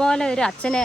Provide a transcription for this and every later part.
പോലെ ഒരു അച്ഛനെ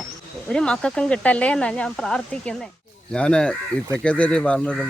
ഒരു മക്കൾക്കും കിട്ടല്ലേ എന്നാണ് ഞാൻ പ്രാർത്ഥിക്കുന്നത് ഞാൻ ഈ തെക്കേത്തേരി വാർഡിലും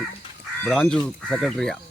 ബ്രാഞ്ച് സെക്രട്ടറിയാണ്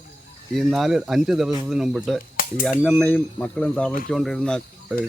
ഈ നാല് അഞ്ച് ദിവസത്തിന് മുമ്പിട്ട് ഈ അന്നമ്മയും മക്കളും താമസിച്ചുകൊണ്ടിരുന്ന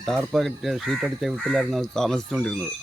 ടാർപ്പാക്കിട്ട് ഷീറ്റടിച്ച വീട്ടിലായിരുന്നു താമസിച്ചുകൊണ്ടിരുന്നത്.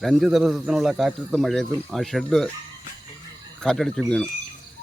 അഞ്ച് ദിവസത്തിനുള്ള കാറ്റത്തും മഴയത്തും ആ ഷെഡ് കാറ്റടിച്ച് വീണു.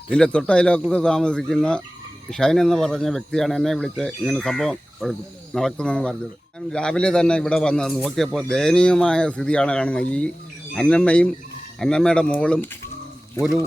ഇതിന്റെ തൊട്ടയലോക്കത്ത് താമസിക്കുന്ന ഷൈൻ എന്ന് പറഞ്ഞ വ്യക്തിയാണ് എന്നെ വിളിച്ച് ഇങ്ങനെ സംഭവം നടക്കുന്നതെന്ന് പറഞ്ഞത്. രാവിലെ തന്നെ ഇവിടെ വന്ന് നോക്കിയപ്പോൾ ദയനീയമായ സ്ഥിതിയാണ് കാണുന്നത്. ഈ അന്നമ്മയും അന്നമ്മയുടെ മോളും ഒരു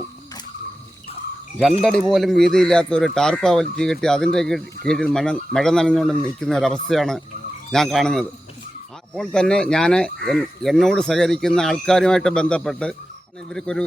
രണ്ടടി പോലും വീതിയില്ലാത്ത ഒരു ടാർപ്പ വലിച്ചു കെട്ടി അതിന്റെ കീഴിൽ മഴ മഴ നനഞ്ഞുകൊണ്ട് നിൽക്കുന്ന ഒരവസ്ഥയാണ് ഞാൻ കാണുന്നത്. അപ്പോൾ തന്നെ ഞാൻ എന്നോട് സഹകരിക്കുന്ന ആൾക്കാരുമായിട്ട് ബന്ധപ്പെട്ട് ഇവർക്കൊരു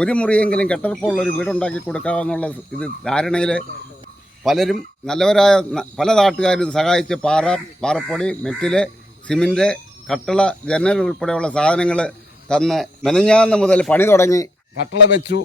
ഒരു മുറിയെങ്കിലും കെട്ടറപ്പുള്ള ഒരു വീടുണ്ടാക്കി കൊടുക്കാമെന്നുള്ള ഇത് ധാരണയിൽ പലരും നല്ലവരായ പല നാട്ടുകാരും സഹായിച്ച് പാറ പാറപ്പൊടി മെറ്റിൽ സിമെന്റ് കട്ടള ജനൽ ഉൾപ്പെടെയുള്ള സാധനങ്ങൾ തന്ന് മെനഞ്ഞാന്ന് മുതൽ പണി തുടങ്ങി. കട്ടള വെച്ചു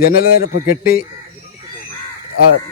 ജനൽ നിരപ്പ് കെട്ടി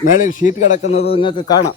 മേളിൽ ഷീറ്റ് കിടക്കുന്നത് നിങ്ങൾക്ക് കാണാം.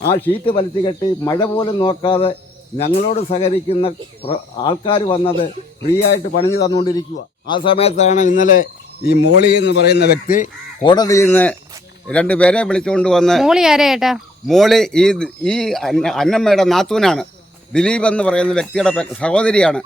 ആ ഷീറ്റ് വലിച്ചു കെട്ടി മഴ പോലും നോക്കാതെ ഞങ്ങളോട് സഹകരിക്കുന്ന ആൾക്കാർ വന്നത് ഫ്രീ ആയിട്ട് പണിഞ്ഞു തന്നുകൊണ്ടിരിക്കുക ആ സമയത്താണ് ഇന്നലെ ഈ മോളി എന്ന് പറയുന്ന വ്യക്തി കോടതിയിൽ നിന്ന് രണ്ടുപേരെ വിളിച്ചുകൊണ്ട് വന്ന് മോളി ആരേട്ടാ മോളി ഈ ഈ അന്ന- അന്നമ്മയുടെ നാത്തൂനാണ്. ദിലീപ് എന്ന് പറയുന്ന വ്യക്തിയുടെ സഹോദരിയാണ്.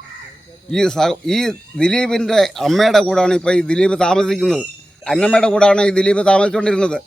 ഈ സഹ- ഈ ദിലീപിന്റെ അമ്മയുടെ കൂടാണ് ഇപ്പോൾ ഈ ദിലീപ് താമസിക്കുന്നത്. അന്നമ്മയുടെ കൂടാണ് ഈ ദിലീപ് താമസിച്ചുകൊണ്ടിരുന്നത്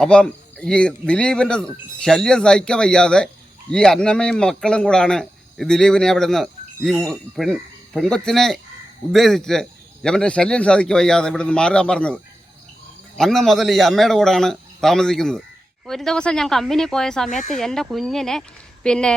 അപ്പം ഈ ദിലീപിന്റെ ശല്യം സഹിക്കാൻ വയ്യാതെ ഈ അന്നമ്മയും മക്കളും കൂടാണ് ഈ ദിലീപിനെ അവിടെ നിന്ന് ഈ പെൺ പെൺകൊച്ചിനെ ഉദ്ദേശിച്ച് അവന്റെ ശല്യം സാധിക്കുക വയ്യാതെ ഇവിടെ നിന്ന് മാറാൻ പറഞ്ഞത്. അന്ന് മുതൽ ഈ അമ്മയുടെ കൂടാണ് താമസിക്കുന്നത്. ഒരു ദിവസം ഞാൻ കമ്പനി പോയ സമയത്ത് എന്റെ കുഞ്ഞിനെ പിന്നെ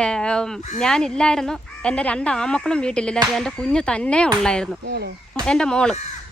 ഞാനില്ലായിരുന്നു. എന്റെ രണ്ട് ആമക്കളും വീട്ടിലില്ലായിരുന്നു എന്റെ കുഞ്ഞ് തന്നെ ഉള്ളായിരുന്നു. എന്റെ മോൾ.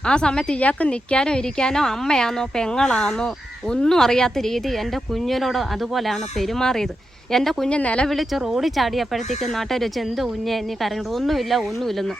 ആ സമയത്ത് ഇയാൾക്ക് നിൽക്കാനോ ഇരിക്കാനോ അമ്മയാണോ പെങ്ങളാണോ ഒന്നും അറിയാത്ത രീതി എന്റെ കുഞ്ഞിനോട് അതുപോലെയാണ് പെരുമാറിയത്. എന്റെ കുഞ്ഞ് നിലവിളിച്ച് റോഡിൽ ചാടിയപ്പോഴത്തേക്ക് നാട്ടുകാർ വെച്ച് എന്ത് കുഞ്ഞെ നീ കരഞ്ഞിട്ട് ഒന്നുമില്ല ഒന്നുമില്ലെന്ന്.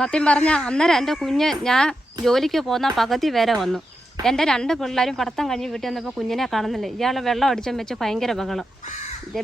സത്യം പറഞ്ഞാൽ അന്നേരം എന്റെ കുഞ്ഞ് ഞാൻ ജോലിക്ക് പോകുന്ന പകുതി വരെ വന്നു. എന്റെ രണ്ട് പിള്ളേരും പഠിത്തം കഴിഞ്ഞ് വീട്ടിൽ വന്നപ്പോൾ കുഞ്ഞിനെ കാണുന്നില്ല? ഇയാൾ വെള്ളം അടിച്ചും വെച്ച് ഭയങ്കര ബഹളം.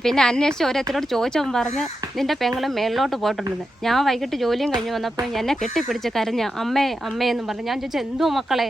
പിന്നെ അന്വേഷിച്ച് ഓരോരുത്തരോട് ചോദിച്ചവൻ പറഞ്ഞ് നിന്റെ പെങ്ങളും മേളിലോട്ട് പോയിട്ടുണ്ടെന്ന്. ഞാൻ വൈകിട്ട് ജോലിയും കഴിഞ്ഞ് വന്നപ്പോൾ എന്നെ കെട്ടിപ്പിടിച്ച് കരഞ്ഞ അമ്മേ അമ്മേ പറഞ്ഞു. ഞാൻ ചോദിച്ചു എന്തോ മക്കളെ?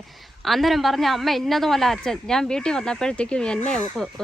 അന്നേരം പറഞ്ഞ അമ്മ ഇന്നതുപോലെ അച്ഛൻ. ഞാൻ വീട്ടിൽ വന്നപ്പോഴത്തേക്കും എന്നെ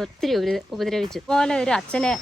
ഒത്തിരി ഉപദ്രവിച്ചു. പോലെ ഒരു അച്ഛനെ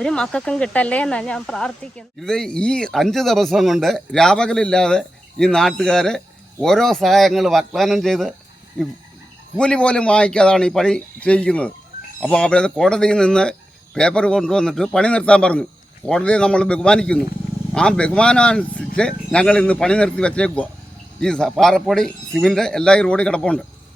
ഒരു മക്കൾക്കും കിട്ടല്ലേ എന്നാണ് ഞാൻ പ്രാർത്ഥിക്കുന്നത് ഇത് ഈ അഞ്ച് ദിവസം കൊണ്ട് രാപകലില്ലാതെ ഈ നാട്ടുകാരെ ഓരോ സഹായങ്ങൾ വാഗ്ദാനം ചെയ്ത് ഈ കൂലി പോലും വാങ്ങിക്കാതാണ് ഈ പണി ചെയ്യിക്കുന്നത്. അപ്പോൾ അവരത് കോടതിയിൽ നിന്ന് പേപ്പർ കൊണ്ടുവന്നിട്ട് പണി നിർത്താൻ പറഞ്ഞു. കോടതിയെ നമ്മൾ ബഹുമാനിക്കുന്നു. ആ ബഹുമാനം അനുസരിച്ച് ഞങ്ങൾ ഇന്ന് പണി നിർത്തി വെച്ചേക്കുക ഈ പാറപ്പൊടി സിമെന്റ് എല്ലാ ഈ റോഡിൽ കിടപ്പുണ്ട്.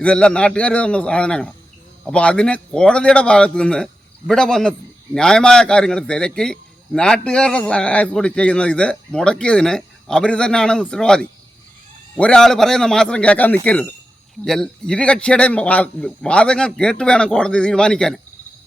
ഇതെല്ലാം നാട്ടുകാർ തന്ന സാധനങ്ങളാണ് അപ്പോൾ അതിന് കോടതിയുടെ ഭാഗത്തു നിന്ന് ഇവിടെ വന്ന് ന്യായമായ കാര്യങ്ങൾ തിരക്കി നാട്ടുകാരുടെ സഹായത്തോടെ ചെയ്യുന്ന ഇത് മുടക്കിയതിന് അവർ തന്നെയാണ് ഉത്തരവാദി. ഒരാൾ പറയുന്ന മാത്രം കേൾക്കാൻ നിൽക്കരുത്. ഇരുകക്ഷിയുടെയും വാദങ്ങൾ കേട്ട് വേണം കോടതി തീരുമാനിക്കാൻ.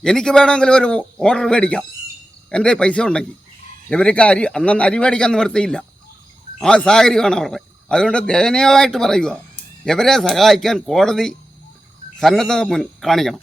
എനിക്ക് വേണമെങ്കിൽ ഒരു ഓർഡർ മേടിക്കാം. എന്റെ പൈസ ഉണ്ടെങ്കിൽ. ഇവർക്ക് അരി അന്നന്ന് അരി മേടിക്കാൻ നിവർത്തിയില്ല ആ സാഹചര്യമാണ് അവരുടെ. അതുകൊണ്ട് ദയനീയമായിട്ട് പറയുക ഇവരെ സഹായിക്കാൻ കോടതി സന്നദ്ധത മുൻ കാണിക്കണം.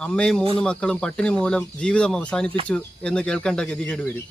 അമ്മയും മൂന്ന് മക്കളും പട്ടിണി മൂലം ജീവിതം അവസാനിപ്പിച്ചു എന്ന് കേൾക്കേണ്ട ഗതികേട് വരും.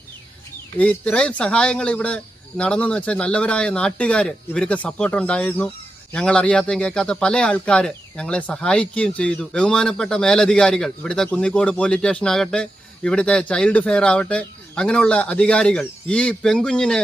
ഈ ഇത്രയും സഹായങ്ങൾ ഇവിടെ നടന്നെന്ന് വെച്ചാൽ നല്ലവരായ നാട്ടുകാർ ഇവർക്ക് സപ്പോർട്ട് ഉണ്ടായിരുന്നു. ഞങ്ങൾ അറിയാത്തയും കേൾക്കാത്ത പല ആൾക്കാർ ഞങ്ങളെ സഹായിക്കുകയും ചെയ്തു. ബഹുമാനപ്പെട്ട മേലധികാരികൾ ഇവിടുത്തെ കുന്നിക്കോട് പോലീസ് സ്റ്റേഷൻ ആകട്ടെ ഇവിടുത്തെ ചൈൽഡ് ഫെയർ ആവട്ടെ അങ്ങനെയുള്ള അധികാരികൾ ഈ പെൺകുഞ്ഞിനെ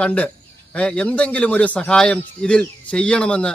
കണ്ട് എന്തെങ്കിലും ഒരു സഹായം ഇതിൽ ചെയ്യണമെന്ന്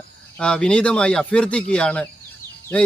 വിനീതമായി അഭ്യർത്ഥിക്കുകയാണ്.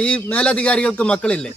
ഈ മേലധികാരികൾക്ക് മക്കളില്ലേ?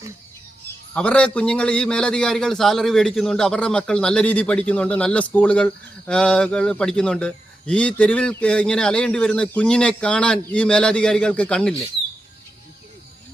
അവരുടെ കുഞ്ഞുങ്ങൾ ഈ മേലധികാരികൾ സാലറി മേടിക്കുന്നുണ്ട് അവരുടെ മക്കൾ നല്ല രീതിയിൽ പഠിക്കുന്നുണ്ട് നല്ല സ്കൂളുകൾ പഠിക്കുന്നുണ്ട്. ഈ തെരുവിൽ ഇങ്ങനെ അലയേണ്ടി വരുന്ന കുഞ്ഞിനെ കാണാൻ ഈ മേലധികാരികൾക്ക് കണ്ണില്ലേ?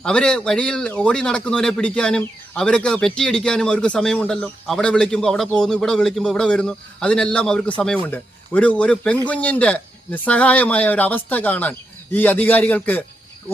അവർ വഴിയിൽ ഓടി നടക്കുന്നവരെ പിടിക്കാനും അവർക്ക് പെറ്റിയടിക്കാനും അവർക്ക് സമയമുണ്ടല്ലോ. അവിടെ വിളിക്കുമ്പോൾ അവിടെ പോകുന്നു ഇവിടെ വിളിക്കുമ്പോൾ ഇവിടെ വരുന്നു. അതിനെല്ലാം അവർക്ക് സമയമുണ്ട്. ഒരു ഒരു പെൺകുഞ്ഞിന്റെ നിസ്സഹായമായ ഒരു അവസ്ഥ കാണാൻ ഈ അധികാരികൾക്ക്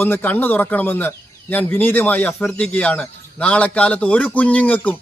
ഒന്ന് കണ്ണു തുറക്കണമെന്ന് ഞാൻ വിനീതമായി അഭ്യർത്ഥിക്കുകയാണ്. നാളെ കാലത്ത് ഒരു കുഞ്ഞുങ്ങൾക്കും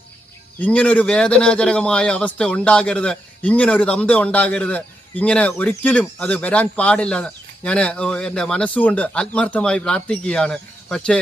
ഇങ്ങനൊരു വേദനാജനകമായ അവസ്ഥ ഉണ്ടാകരുത് ഇങ്ങനെ ഒരു തന്ത ഉണ്ടാകരുത് ഇങ്ങനെ ഒരിക്കലും അത് വരാൻ പാടില്ല ഞാൻ എന്റെ മനസ്സുകൊണ്ട് ആത്മാർത്ഥമായി പ്രാർത്ഥിക്കുകയാണ്. പക്ഷേ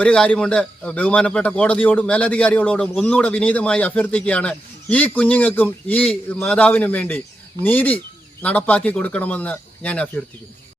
ഒരു കാര്യമുണ്ട് ബഹുമാനപ്പെട്ട കോടതിയോടും മേലധികാരികളോടും ഒന്നുകൂടെ വിനീതമായി അഭ്യർത്ഥിക്കുകയാണ്. ഈ കുഞ്ഞുങ്ങൾക്കും ഈ മാതാവിനും വേണ്ടി നീതി നടപ്പാക്കി കൊടുക്കണമെന്ന് ഞാൻ അഭ്യർത്ഥിക്കുന്നു.